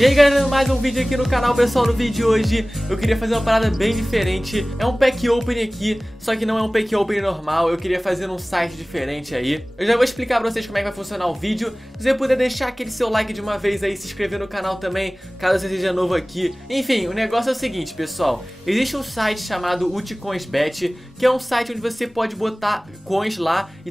E aí galera, mais um vídeo aqui no canal, pessoal, no vídeo de hoje eu queria fazer uma parada bem diferente. É um pack open aqui, só que não é um pack open normal, eu queria fazer num site diferente aí. Eu já vou explicar pra vocês como é que vai funcionar o vídeo. Se você puder deixar aquele seu like de uma vez aí, se inscrever no canal também, caso você seja novo aqui. Enfim, o negócio é o seguinte, pessoal. Existe um site chamado UtiCoinsBet, que é um site onde você pode botar coins lá e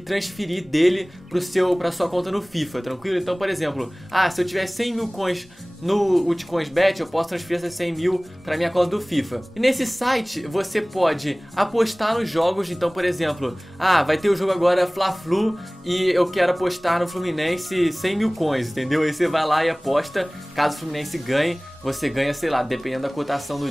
transferir dele pro seu, pra sua conta no FIFA, tranquilo? Então, por exemplo, ah, se eu tiver 100 mil coins no UltiCoinsBet eu posso transferir essas 100 mil para minha conta do FIFA. E nesse site você pode apostar nos jogos, então por exemplo, ah, vai ter o jogo agora Fla-Flu e eu quero apostar no Fluminense 100 mil coins, entendeu? Aí você vai lá e aposta, caso o Fluminense ganhe, você ganha, sei lá, dependendo da cotação do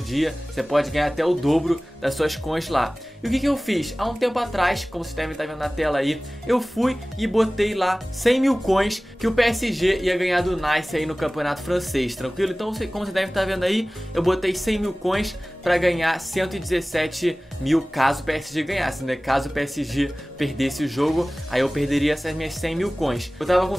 dia, você pode ganhar até o dobro das suas coins lá. E o que, que eu fiz? Há um tempo atrás, como vocês devem estar vendo na tela aí, eu fui e botei lá 100 mil coins que o PSG ia ganhar do Nice aí no campeonato francês, tranquilo? Então, como vocês devem estar vendo aí, eu botei 100 mil coins para ganhar 117 mil caso o PSG ganhasse, né? Caso o PSG perdesse o jogo, aí eu perderia essas minhas 100 mil coins. Eu tava com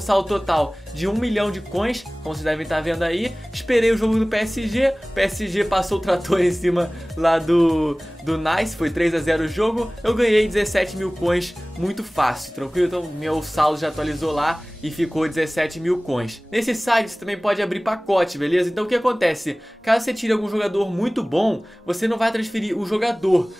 saldo total de 1 milhão de coins, como vocês devem estar vendo aí, esperei o jogo do PSG, PSG passou o trator em cima lá do, do Nice, foi 3 a 0 o jogo, eu ganhei 17 mil coins muito fácil, tranquilo? Então meu saldo já atualizou lá e ficou 17 mil coins. Nesse site você também pode abrir pacote, beleza? Então o que acontece? Caso você tire algum jogador muito bom, você não vai transferir o jogador,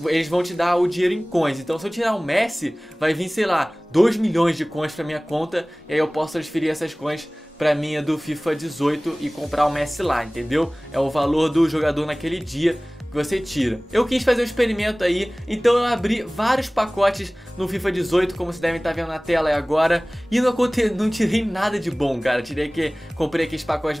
eles vão te dar o dinheiro em coins. Então se eu tirar o Messi, vai vir, sei lá, 2 milhões de coins pra minha conta e aí eu posso transferir essas coins pra minha do FIFA 18 e comprar o Messi lá, entendeu? É o valor do jogador naquele dia que você tira. Eu quis fazer um experimento aí, então eu abri vários pacotes no FIFA 18, como vocês devem estar vendo na tela agora, e não, não tirei nada de bom, cara. Tirei que comprei aqueles pacotes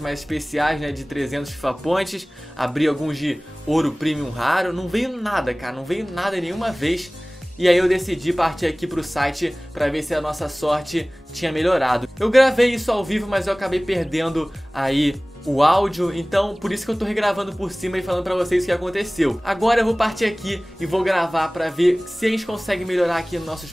mais especiais, né, de 300 FIFA Points, abri alguns de ouro premium raro, não veio nada, cara, não veio nada nenhuma vez. E aí eu decidi partir aqui pro site para ver se a nossa sorte tinha melhorado. Eu gravei isso ao vivo, mas eu acabei perdendo aí o áudio, então por isso que eu tô regravando por cima e falando pra vocês o que aconteceu. Agora eu vou partir aqui e vou gravar pra ver se a gente consegue melhorar aqui nos nossos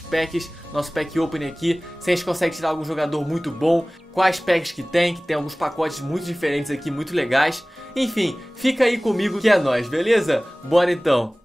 packs, nosso pack open aqui, se a gente consegue tirar algum jogador muito bom, quais packs que tem, que tem alguns pacotes muito diferentes aqui, muito legais. Enfim, fica aí comigo que é nóis, beleza? Bora então!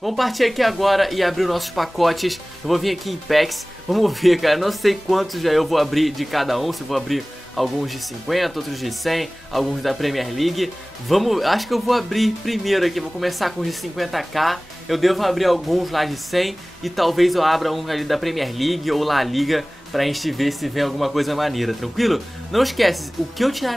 Vamos partir aqui agora e abrir os nossos pacotes. Eu vou vir aqui em packs. Vamos ver, cara. Não sei quantos já eu vou abrir de cada um. Se eu vou abrir alguns de 50, outros de 100, alguns da Premier League. Vamos, acho que eu vou abrir primeiro aqui, vou começar com os de 50k. Eu devo abrir alguns lá de 100 e talvez eu abra um ali da Premier League ou La Liga pra gente ver se vem alguma coisa maneira, tranquilo? Não esquece, o que eu tirar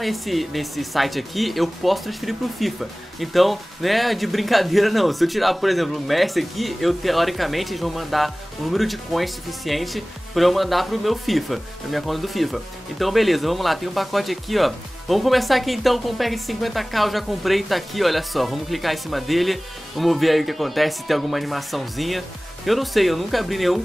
nesse, nesse site aqui, eu posso transferir pro FIFA. Então, não é de brincadeira não. Se eu tirar, por exemplo, o Messi aqui, eu teoricamente eles vão mandar um número de coins suficiente para eu mandar pro meu FIFA, pra minha conta do FIFA. Então, beleza, vamos lá. Tem um pacote aqui, ó. Vamos começar aqui então com o pack de 50k, eu já comprei, tá aqui, olha só. Vamos clicar em cima dele, vamos ver aí o que acontece, se tem alguma animaçãozinha. Eu não sei, eu nunca abri nenhum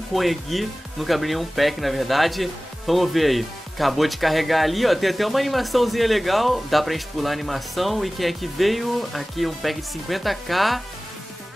coin aqui, nunca abri nenhum pack, na verdade. Vamos ver aí. Acabou de carregar ali, ó, tem até uma animaçãozinha legal, dá pra gente pular a animação. E quem é que veio? Aqui um pack de 50k.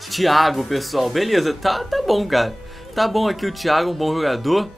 Thiago, pessoal, beleza, tá, tá bom, cara. Tá bom aqui o Thiago, um bom jogador.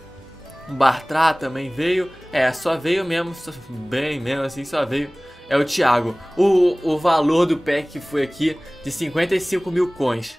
O Bartra também veio. É, só veio mesmo, bem mesmo assim, só veio. É o Thiago. O, o valor do pack foi aqui de 55 mil coins.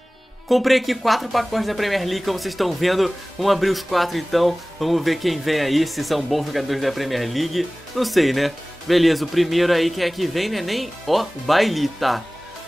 Comprei aqui quatro pacotes da Premier League, como vocês estão vendo. Vamos abrir os quatro então. Vamos ver quem vem aí, se são bons jogadores da Premier League. Não sei, né? Beleza, o primeiro aí, quem é que vem, né? Nem... Ó, o Bailey, tá.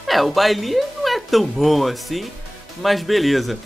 É, o Bailey não é tão bom assim, mas beleza.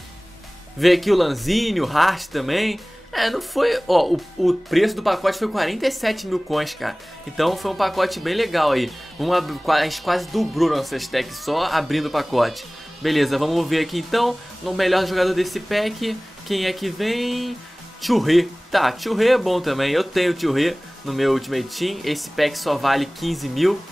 Vê aqui o Lanzini, o Hart também. É, não foi... Ó, o, o preço do pacote foi 47 mil coins, cara. Então foi um pacote bem legal aí. Vamos abrir, a gente quase dobrou nossa stack só abrindo o pacote. Beleza, vamos ver aqui então o melhor jogador desse pack. Quem é que vem? Churré. Tá, Churré é bom também. Eu tenho Churré no meu Ultimate Team. Esse pack só vale 15 mil.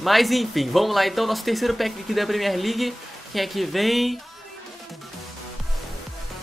Mas enfim, vamos lá então. Nosso terceiro pack aqui da Premier League. Quem é que vem?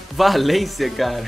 Valência, cara.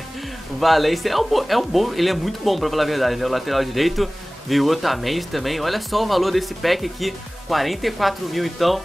Valência é um, bom, é um bom, ele é muito bom pra falar a verdade, né? O lateral direito, o Otamendi também. Olha só o valor desse pack aqui, 44 mil então.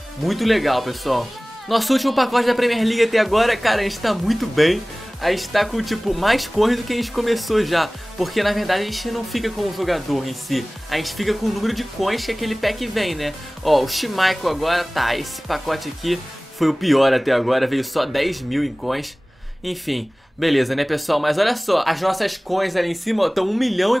Muito legal, pessoal. Nosso último pacote da Premier League até agora, cara, a gente tá muito bem. a gente tá com, tipo, mais coins do que a gente começou já. Porque, na verdade, a gente não fica com o jogador em si. A gente fica com o número de coins que aquele pack vem, né? Ó, o Shimaiko agora, tá, esse pacote aqui foi o pior até agora. Veio só 10 mil em coins. Enfim, beleza, né, pessoal? Mas olha só, as nossas coins ali em cima estão 1 milhão e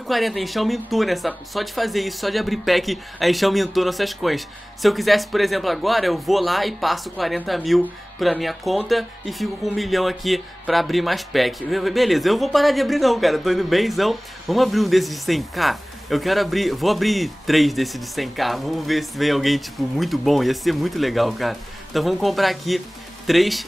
40. A gente aumentou nessa. Só de fazer isso, só de abrir pack, a gente aumentou nossas coins. Se eu quisesse, por exemplo, agora, eu vou lá e passo 40 mil pra minha conta e fico com um milhão aqui pra abrir mais pack. Beleza, eu vou parar de abrir não, cara. Tô indo bemzão. Vamos abrir um desses de 100k? Eu quero abrir, vou abrir três desses de 100k. Vamos ver se vem alguém, tipo, muito bom. Ia ser muito legal, cara. Então vamos comprar aqui três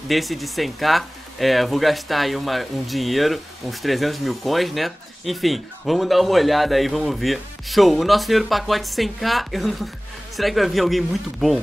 desses de 100k. É, vou gastar aí uma, um dinheiro, uns 300 mil coins, né? Enfim, vamos dar uma olhada aí, vamos ver. Show, o nosso primeiro pacote 100k, não... será que vai vir alguém muito bom?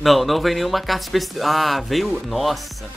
Não, não veio nenhuma carta especial. Ah, veio, nossa.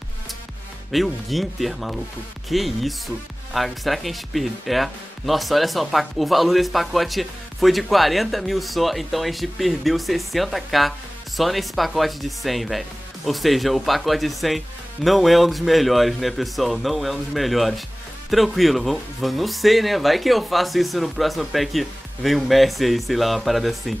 Veio o Ginter, maluco. Que isso? Ah, será que a gente perdeu? É, nossa, olha só, o valor desse pacote foi de 40 mil só, então a gente perdeu 60k só nesse pacote de 100, velho. Ou seja, o pacote de 100 não é um dos melhores, né, pessoal? Não é um dos melhores. Tranquilo, vamos, vamos, não sei, né? Vai que eu faço isso no próximo pack, vem um Messi aí, sei lá, uma parada assim.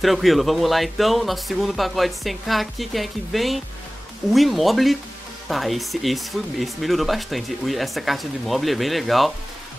Tranquilo, vamos lá então, nosso segundo pacote 100k aqui, quem é que vem? O Immobile, tá, esse, esse, foi, esse melhorou bastante, essa carta do Immobile é bem legal,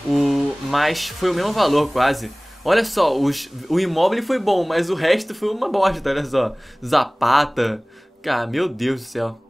o, mas foi o mesmo valor quase. Olha só, os, o Immobile foi bom, mas o resto foi uma bosta, olha só. Zapata, cara, meu Deus do céu.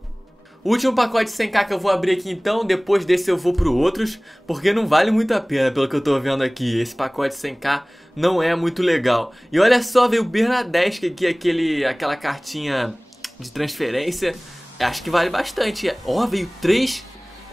Último pacote 100k que eu vou abrir aqui então, depois desse eu vou pro outros, porque não vale muito a pena pelo que eu tô vendo aqui. Esse pacote 100k não é muito legal. E olha só, veio o Bernadette aqui, aquele, aquela cartinha de transferência. Acho que vale bastante. Ó, oh, veio 3,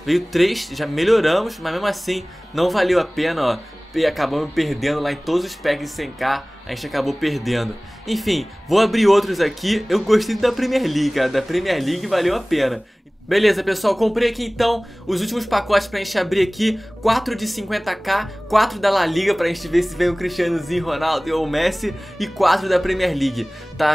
veio 3, já melhoramos, mas mesmo assim não valeu a pena, ó. E acabamos perdendo lá em todos os packs de 100k, a gente acabou perdendo. Enfim, vou abrir outros aqui. Eu gostei da Premier League, cara. Da Premier League valeu a pena. Beleza, pessoal, comprei aqui então os últimos pacotes pra gente abrir aqui 4 de 50k, 4 da La Liga pra gente ver se vem o Cristianozinho Ronaldo ou o Messi E 4 da Premier League Tá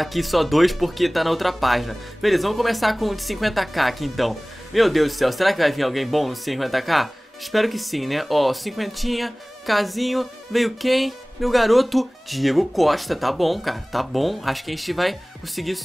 aqui só dois porque tá na outra página Beleza, vamos começar com o de 50k aqui então Meu Deus do céu, será que vai vir alguém bom no 50k? Espero que sim, né? Ó, cinquentinha, casinho, veio quem? Meu garoto Diego Costa, tá bom, cara, tá bom Acho que a gente vai conseguir...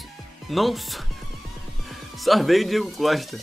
Não... Só veio o Diego Costa.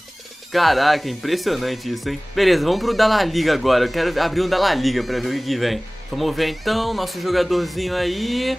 Caraca, impressionante isso, hein? Beleza, vamos pro da La Liga agora. Eu quero abrir um da La Liga pra ver o que, que vem. Vamos ver então, nosso jogadorzinho aí.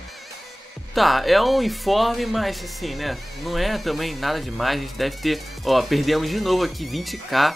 Tá, é um informe, mas assim, né? Não é também nada demais. A gente deve ter... Ó, perdemos de novo aqui 20k.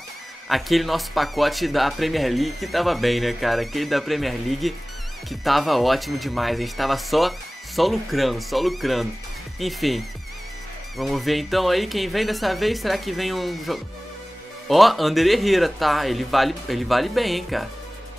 Aquele nosso pacote da Premier League que tava bem, né, cara? Aquele da Premier League que tava ótimo demais. A gente tava só, só lucrando, só lucrando. Enfim, Vamos ver então aí quem vem dessa vez. Será que vem um jogo? Ó, oh, Ander Herrera, tá? Ele vale, ele vale bem, hein, cara.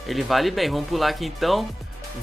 Ele vale bem. Vamos pular aqui então.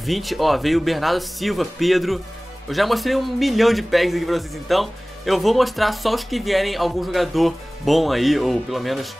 20, ó, veio o Bernardo Silva, Pedro. Eu já mostrei um milhão de packs aqui pra vocês, então eu vou mostrar só os que vierem algum jogador bom aí, ou pelo menos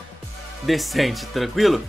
decente, tranquilo?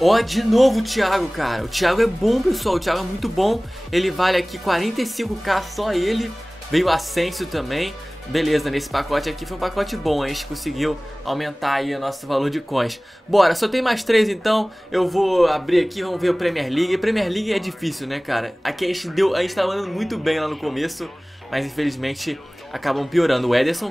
Ó, de novo o Thiago, cara. O Thiago é bom, pessoal. O Thiago é muito bom. Ele vale aqui 45k, só ele. Veio o Asensio também. Beleza, nesse pacote aqui foi um pacote bom, a gente conseguiu aumentar aí o nosso valor de coins. Bora, só tem mais três então, eu vou abrir aqui, vamos ver o Premier League. Premier League é difícil, né, cara? Aqui a gente deu, a gente tava andando muito bem lá no começo, mas infelizmente acabam piorando. O Ederson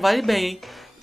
vale bem, hein?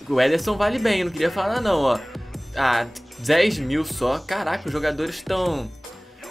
O Ederson vale bem, não queria falar não, ó. Ah, 10 mil só, caraca, os jogadores estão...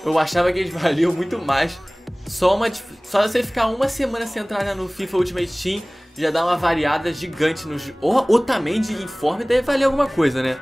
Eu achava que eles valiam muito mais. Só, uma, só você ficar uma semana sem entrar no FIFA Ultimate Team já dá uma variada gigante nos... Ou, ou também de informe deve valer alguma coisa, né?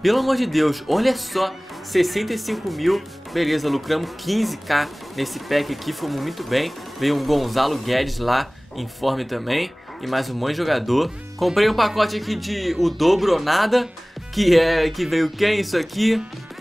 Pelo amor de Deus, olha só, 65 mil, beleza, lucramos 15k nesse pack aqui, fomos muito bem. Veio um Gonzalo Guedes lá, informe também, e mais um monte de jogador. Comprei um pacote aqui de o dobro ou nada, que é, que veio quem isso aqui?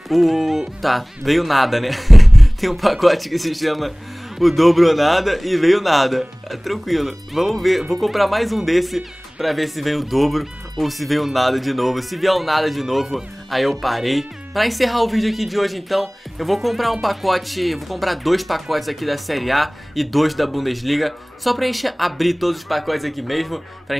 O... tá, veio nada, né? Tem um pacote que se chama o dobro nada e veio nada. É, tranquilo. Vamos ver, vou comprar mais um desse pra ver se veio o dobro ou se veio nada de novo. Se vier o nada de novo, aí eu parei. Pra encerrar o vídeo aqui de hoje, então, eu vou comprar um pacote, vou comprar dois pacotes aqui da Série A e dois da Bundesliga, só pra gente abrir todos os pacotes aqui mesmo, pra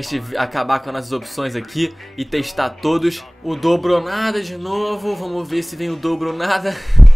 gente acabar com as nossas opções aqui e testar todos. O dobro nada de novo, vamos ver se vem o dobro nada.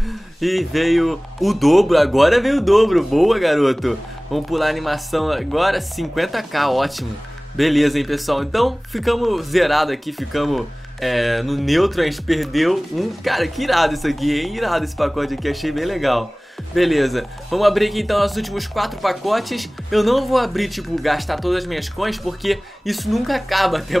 E veio o dobro, agora veio o dobro, boa garoto. Vamos pular a animação agora, 50k, ótimo. Beleza, hein, pessoal? Então, ficamos zerados aqui, ficamos é, no neutro, a gente perdeu um... Cara, que irado isso aqui, hein? Irado esse pacote aqui, achei bem legal. Beleza, vamos abrir aqui então os últimos quatro pacotes. Eu não vou abrir, tipo, gastar todas as minhas coins Porque isso nunca acaba Até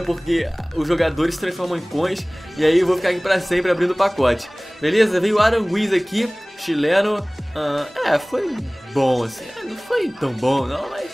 porque os jogadores se transformam em coins E aí eu vou ficar aqui pra sempre abrindo o pacote. Beleza, veio o Aranguiz aqui Chileno. Uh, É, foi bom assim. Não foi tão bom não, mas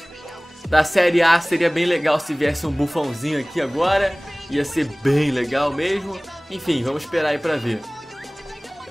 Da série A seria bem legal se viesse um bufãozinho aqui agora Ia ser bem legal mesmo. Enfim, vamos esperar aí pra ver.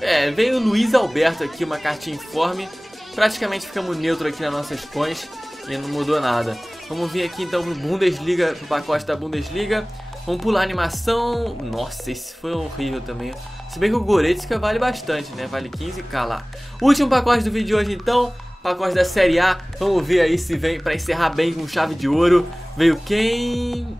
É, veio o Luiz Alberto aqui, uma cartinha informe. Praticamente ficamos neutro aqui nas nossas coins e não mudou nada. Vamos vir aqui então pro Bundesliga, pro pacote da Bundesliga. Vamos pular a animação. Nossa, esse foi horrível também. Se bem que o Goretzka vale bastante, né? Vale 15k lá. Último pacote do vídeo de hoje então. Pacote da Série A. Vamos ver aí se vem pra encerrar bem com chave de ouro. Veio quem?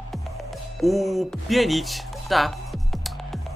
O Pjanic, tá.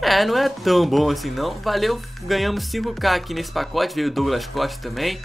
É, não é tão bom assim não. Valeu, ganhamos 5k aqui nesse pacote, veio o Douglas Costa também.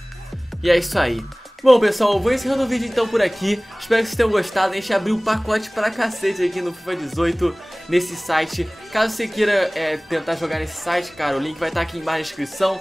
E é isso aí. Bom, pessoal, vou encerrando o vídeo então por aqui. Espero que vocês tenham gostado. A gente abriu um pacote pra cacete aqui no FIFA 18 nesse site. Caso você queira é, tentar jogar nesse site, cara, o link vai estar aqui embaixo na descrição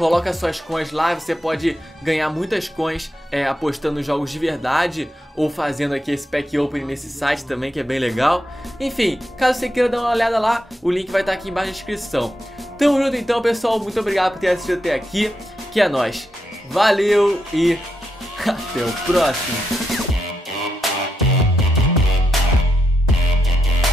coloca suas coins lá, você pode ganhar muitas coins é, apostando em jogos de verdade ou fazendo aqui esse pack open nesse site também, que é bem legal. Enfim, caso você queira dar uma olhada lá, o link vai estar aqui embaixo na descrição. Tamo junto então, pessoal. Muito obrigado por ter assistido até aqui. Que é nóis. Valeu e até o próximo.